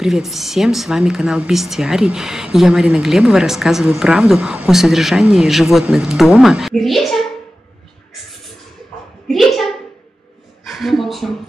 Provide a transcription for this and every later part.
Привет всем, с вами канал Бестиарий. Я, Марина Глебова, рассказываю правду о содержании животных дома. Греча? Греча? Ну, в общем,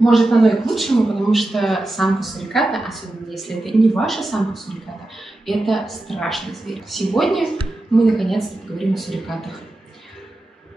может оно и к лучшему, потому что самка суриката, особенно если это не ваша самка суриката, это страшный зверь. Сегодня мы наконец-то поговорим о сурикатах.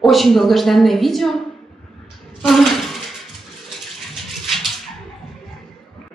Очень долгожданное видео.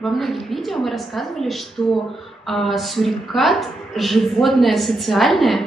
Во многих видео мы рассказывали, что а, сурикат – животное социальное,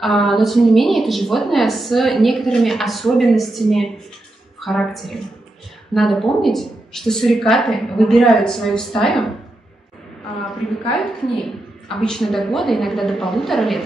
а, но тем не менее это животное с некоторыми особенностями в характере. Надо помнить, что сурикаты выбирают свою стаю, а, привыкают к ней обычно до года, иногда до полутора лет,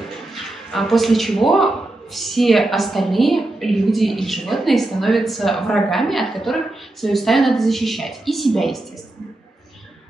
а, после чего все остальные люди и животные становятся врагами, от которых свою стаю надо защищать, и себя, естественно.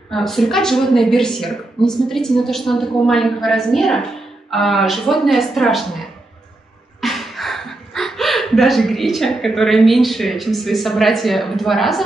А, сурикат – животное берсерк. Не смотрите на то, что он такого маленького размера. А животное страшное. Даже греча, которая меньше, чем свои собратья в два раза,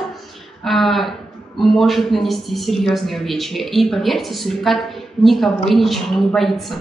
а, может нанести серьезные увечья. И поверьте, сурикат никого и ничего не боится.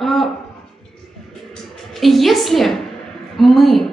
А, если мы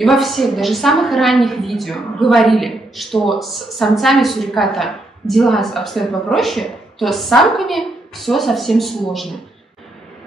во всех, даже самых ранних видео говорили, что с самцами суриката дела обстоят попроще, то с самками все совсем сложно.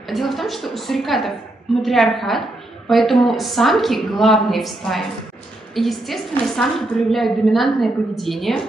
Дело в том, что у сурикатов матриархат, поэтому самки главные в стае. Естественно, самки проявляют доминантное поведение,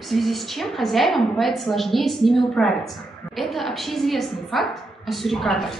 в связи с чем хозяевам бывает сложнее с ними управиться. Это общеизвестный факт о сурикатах.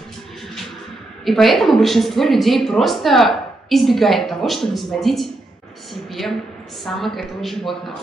И поэтому большинство людей просто избегает того, чтобы заводить себе самок этого животного.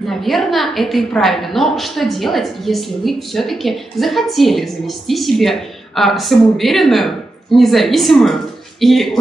Наверное, это и правильно. Но что делать, если вы все-таки захотели завести себе а, самоуверенную, независимую и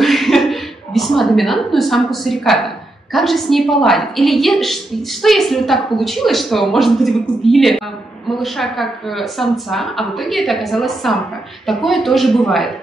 весьма доминантную самку суриката? Как же с ней поладить? Или что, если вот так получилось, что, может быть, вы купили а, малыша как э, самца, а в итоге это оказалась самка? Такое тоже бывает.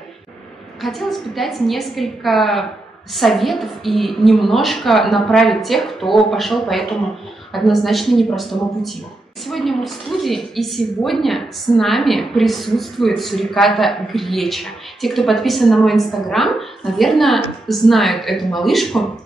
Хотелось бы несколько советов и немножко направить тех, кто пошел по этому однозначно непростому пути. Сегодня мы в студии, и сегодня с нами присутствует суриката Греча. Те, кто подписан на мой инстаграм, наверное, знают эту малышку.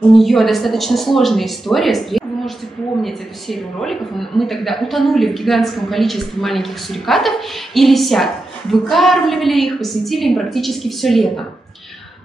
У нее достаточно сложная история. Вы можете помнить эту серию роликов. Мы тогда утонули в гигантском количестве маленьких сурикатов и лисят. Выкармливали их, посвятили им практически все лето.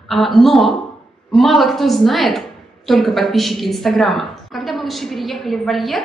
А, но мало кто знает, только подписчики Инстаграма. Когда малыши переехали в вольер,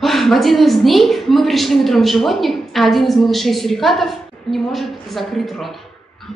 в один из дней мы пришли утром в животник, а один из малышей сурикатов не может закрыть рот.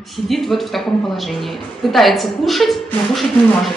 Сидит вот в таком положении. Пытается кушать, но кушать не может.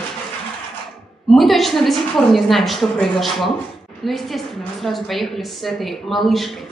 Мы точно до сих пор не знаем, что произошло. Но, естественно, мы сразу поехали с этой малышкой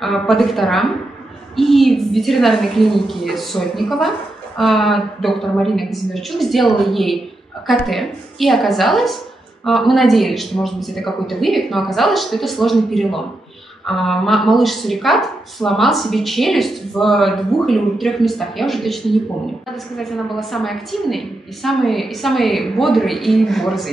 э, по докторам. И в ветеринарной клинике Сотникова доктор Марина Казимирчук сделала ей КТ, и оказалось, а, мы надеялись, что, может быть, это какой-то вывих, но оказалось, что это сложный перелом. А, малыш Сурикат сломал себе челюсть в двух или трех местах, я уже точно не помню. Надо сказать, она была самой активной и самой, и самой бодрой и борзой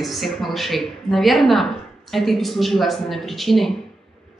из всех малышей. Наверное, это и послужило основной причиной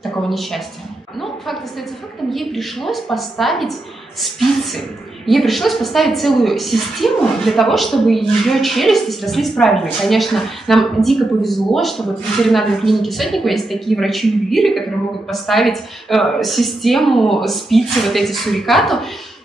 такого несчастья. Но факт остается фактом, ей пришлось поставить спицы Ей пришлось поставить целую систему для того, чтобы ее челюсти срослись правильно. Конечно, нам дико повезло, что вот в ветеринарной клинике Сотникова есть такие врачи-ювелиры, которые могут поставить э, систему спицы вот эти сурикату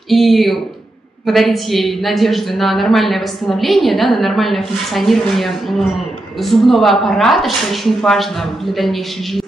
и подарить ей надежды на нормальное восстановление, да, на нормальное функционирование зубного аппарата, что очень важно для дальнейшей жизни.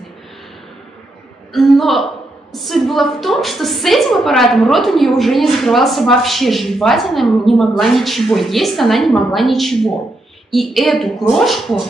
Но Суть была в что с этим аппаратом рот у нее уже не закрывался вообще, жевать она не могла ничего, есть она не могла ничего. И эту крошку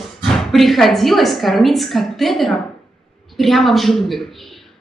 приходилось кормить с катетера прямо в желудок.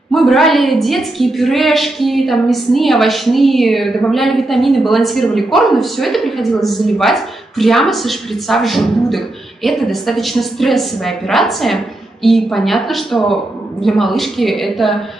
Мы брали детские пюрешки, там мясные, овощные, добавляли витамины, балансировали корм, но все это приходилось заливать прямо со шприца в желудок. Это достаточно стрессовая операция, и понятно, что для малышки это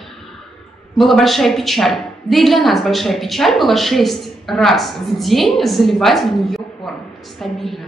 была большая печаль. Да и для нас большая печаль была шесть раз в день заливать в нее корм стабильно.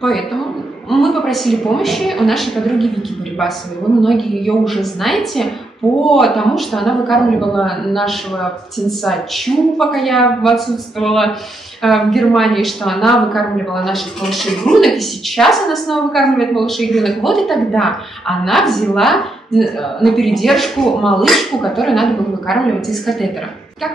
Поэтому мы попросили помощи у нашей подруги Вики Барибасовой. Вы многие ее уже знаете по тому, что она выкармливала нашего птенца Чу, пока я отсутствовала э, в Германии, что она выкармливала наших малышей грудок, и сейчас она снова выкармливает малышей грудок. Вот и тогда она взяла э, на передержку малышку, которую надо было выкармливать из катетера. Как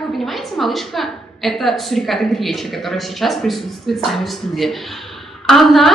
вы понимаете, малышка — это суриката Гречи, которая сейчас присутствует с нами в студии. Она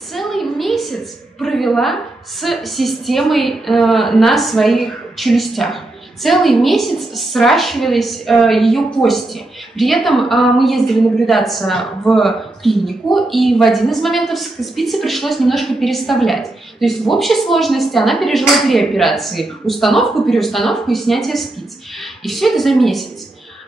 целый месяц провела с системой э, на своих челюстях. Целый месяц сращивались э, ее кости. При этом э, мы ездили наблюдаться в клинику, и в один из моментов спицы пришлось немножко переставлять. То есть в общей сложности она пережила три операции. Установку, переустановку и снятие спиц. И все это за месяц.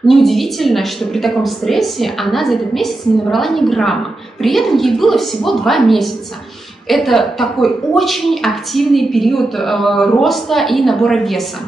Неудивительно, что при таком стрессе она за этот месяц не набрала ни грамма. При этом ей было всего два месяца. Это такой очень активный период э, роста и набора веса.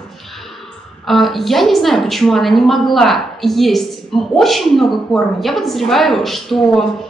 Э, я не знаю, почему она не могла есть очень много корма. Я подозреваю, что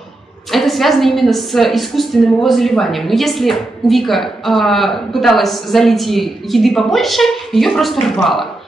это связано именно с искусственным его заливанием. Но если Вика э, пыталась залить ей еды побольше, ее просто рвало.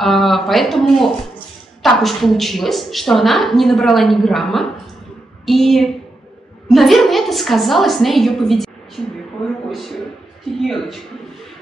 Э, поэтому так уж получилось, что она не набрала ни грамма. И, наверное, это сказалось на ее поведении.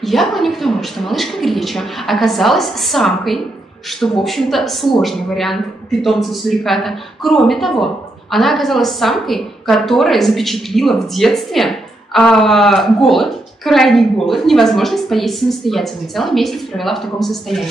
Я клоню к тому, что малышка Греча оказалась самкой, что, в общем-то, сложный вариант питомца суриката. Кроме того, она оказалась самкой, которая запечатлила в детстве э, голод, крайний голод, невозможность поесть самостоятельно. Целый месяц провела в таком состоянии.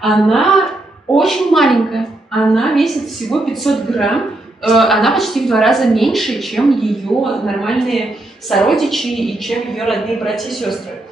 Она очень маленькая. Она весит всего 500 грамм. Э, она почти в два раза меньше, чем ее нормальные сородичи и чем ее родные братья и сестры.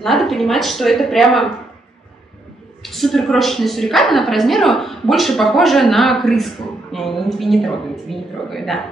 Надо понимать, что это прямо супер крошечный сурикат, она по размеру больше похожа на крыску. Не, тебе не трогаю, тебе не трогаю, да.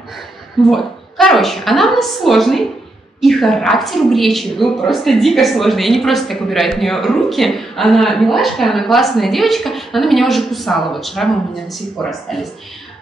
Вот. Короче, она у нас сложный, и характер у Гречи был просто дико сложный. Я не просто так убираю от нее руки. Она милашка, она классная девочка. Она меня уже кусала. Вот шрамы у меня до сих пор остались.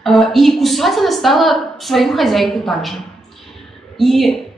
Э, и кусать она стала свою хозяйку также. И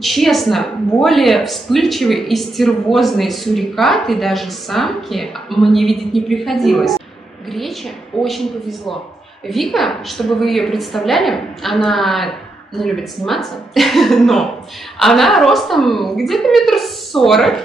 честно, более вспыльчивой и стервозной сурикаты, даже самки, мне видеть не приходилось. Грече очень повезло. Вика, чтобы вы ее представляли, она не любит сниматься, но она ростом где-то метр сорок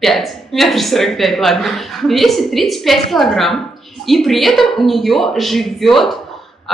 пять, метр сорок пять, ладно, весит 35 килограмм, и при этом у нее живет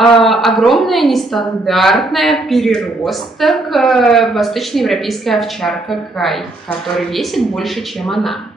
огромная нестандартная переросток а, восточноевропейская овчарка Кай, который весит больше, чем она.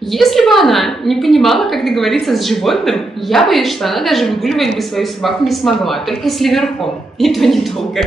Если бы она не понимала, как договориться с животным, я боюсь, что она даже выгуливать бы свою собаку не смогла, только если верхом, и то недолго.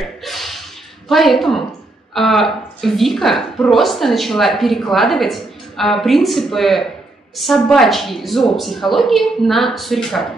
Поэтому э, Вика просто начала перекладывать э, принципы собачьей зоопсихологии на сурикатов.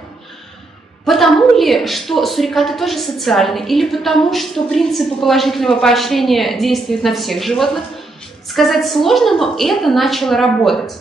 Потому ли, что сурикаты тоже социальны, или потому, что принципы положительного поощрения действуют на всех животных, сказать сложно, но это начало работать.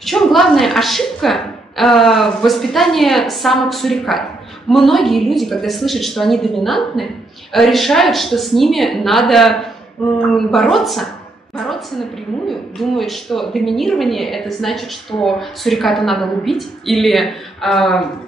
В чем главная ошибка э, воспитания самок сурикат? Многие люди, когда слышат, что они доминантны, э, решают, что с ними надо э, бороться. Бороться напрямую, думают, что доминирование это значит, что суриката надо лупить или э,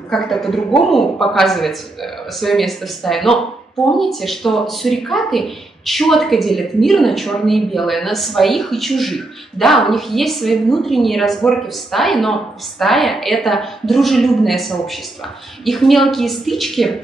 как-то по-другому показывать э, свое место в стае. Но помните, что сурикаты четко делят мир на черное и белое, на своих и чужих. Да, у них есть свои внутренние разборки в стае, но стая — это дружелюбное сообщество. Их мелкие стычки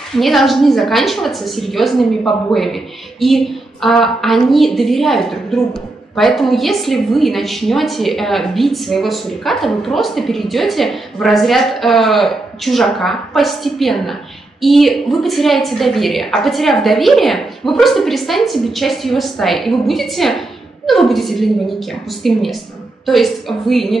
не должны заканчиваться серьезными побоями. И они доверяют друг другу. Поэтому, если вы начнете э, бить своего суриката, вы просто перейдете в разряд э, чужака постепенно и вы потеряете доверие. А потеряв доверие, вы просто перестанете быть частью его стаи, и вы будете, ну, вы будете для него никем, пустым местом. То есть вы не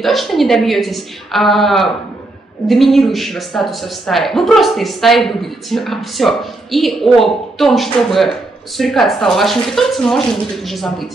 то, что не добьетесь а, доминирующего статуса в стае, вы просто из стаи выбудете. А, все. И о том, чтобы сурикат стал вашим питомцем, можно будет уже забыть.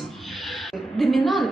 Доминант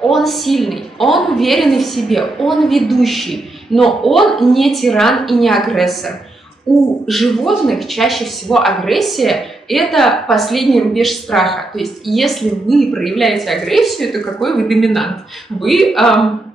он сильный, он уверенный в себе, он ведущий, но он не тиран и не агрессор у животных чаще всего агрессия это последний рубеж страха. То есть, если вы проявляете агрессию, то какой вы доминант? Вы эм,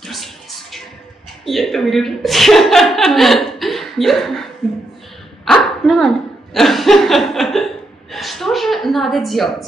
трусливая сучка. Я это вырежу. Нет? А? Ну ладно. Что же надо делать?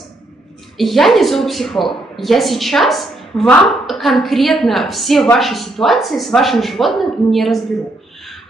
Я не зоопсихолог. Я сейчас вам конкретно все ваши ситуации с вашим животным не разберу.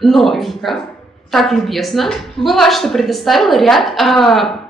Но Вика так любезна была, что предоставила ряд а,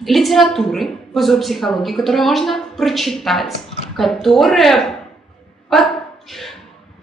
литературы по зоопсихологии, которую можно прочитать, которая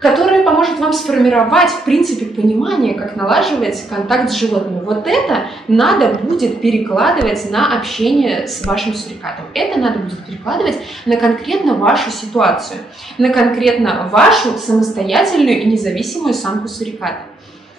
которая поможет вам сформировать, в принципе, понимание, как налаживать контакт с животными. Вот это надо будет перекладывать на общение с вашим сурикатом. Это надо будет перекладывать на конкретно вашу ситуацию, на конкретно вашу самостоятельную и независимую самку суриката.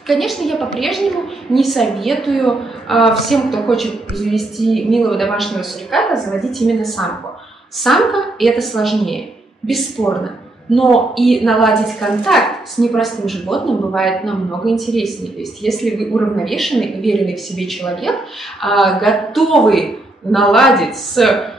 Конечно, я по-прежнему не советую э, всем, кто хочет завести милого домашнего суриката, заводить именно самку. Самка – это сложнее, бесспорно но и наладить контакт с непростым животным бывает намного интереснее. То есть, если вы уравновешенный, уверенный в себе человек, а, готовый наладить с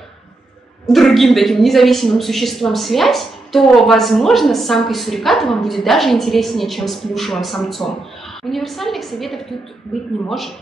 другим таким независимым существом связь, то, возможно, с самкой суриката вам будет даже интереснее, чем с плюшевым самцом. Универсальных советов тут быть не может.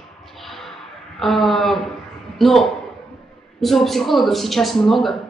А, но зоопсихологов сейчас много,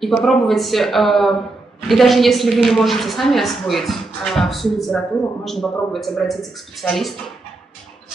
и попробовать а, и даже если вы не можете сами освоить э, всю литературу, можно попробовать обратиться к специалисту.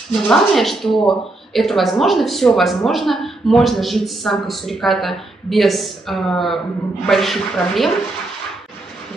Но главное, что это возможно, все возможно. Можно жить с самкой суриката без э, больших проблем.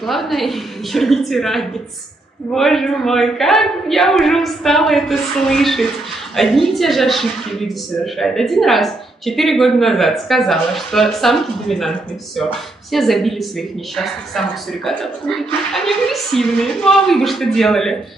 Главное, ее не тиранить. Боже мой, как я уже устала это слышать. Одни и те же ошибки люди совершают. Один раз, четыре года назад, сказала, что самки доминантны, все. Все забили своих несчастных самых сурикатов. Они агрессивные. Ну а вы бы что делали?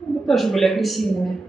Вы тоже были агрессивными.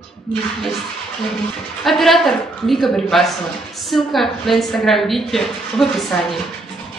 Оператор Вика Барибасова. Ссылка на инстаграм Вики в описании.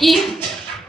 И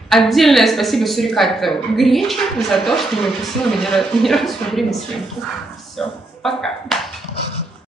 Отдельное спасибо Сурикату Гречи за то, что не укусила меня ни разу во время съемки. Все, пока.